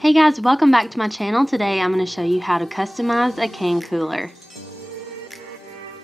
Hey guys, welcome back to my channel. Today I'm going to show you how to customize a can cooler.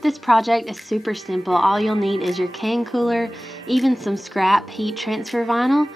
This project is super simple. All you'll need is your can cooler, even some scrap heat transfer vinyl,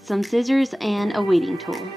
some scissors, and a weeding tool.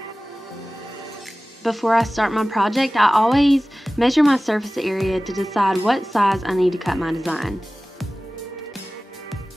Before I start my project, I always measure my surface area to decide what size I need to cut my design.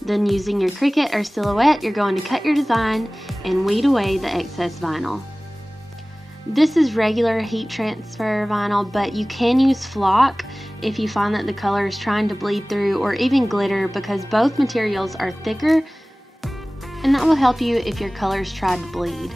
Then using your Cricut or Silhouette, you're going to cut your design and weed away the excess vinyl. This is regular heat transfer vinyl, but you can use flock if you find that the color is trying to bleed through or even glitter because both materials are thicker and that will help you if your colors try to bleed.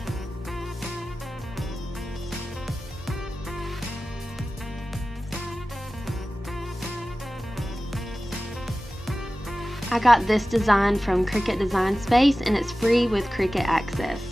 I got this design from Cricut Design Space and it's free with Cricut Access.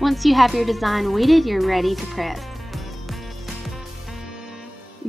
Once you have your design weeded, you're ready to press.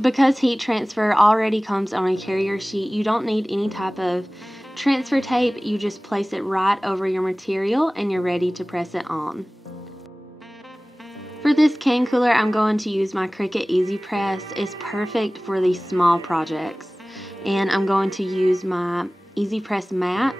Because heat transfer already comes on a carrier sheet, you don't need any type of transfer tape. You just place it right over your material and you're ready to press it on. For this can cooler, I'm going to use my Cricut Easy Press. It's perfect for these small projects and I'm going to use my Easy Press mat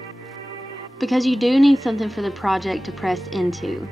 because you do need something for the project to press into.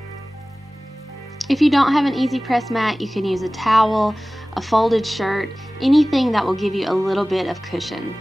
If you don't have an Easy Press mat, you can use a towel, a folded shirt, anything that will give you a little bit of cushion.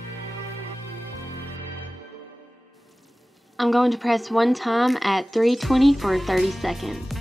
I'm going to press one time at 320 for 30 seconds.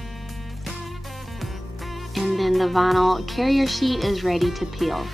And then the vinyl carrier sheet is ready to peel.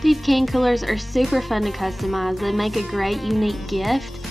These can coolers are super fun to customize. They make a great unique gift.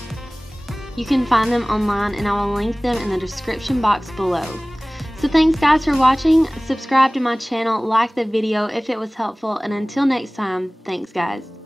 You can find them online and I will link them in the description box below. So thanks guys for watching. Subscribe to my channel, like the video if it was helpful, and until next time, thanks guys.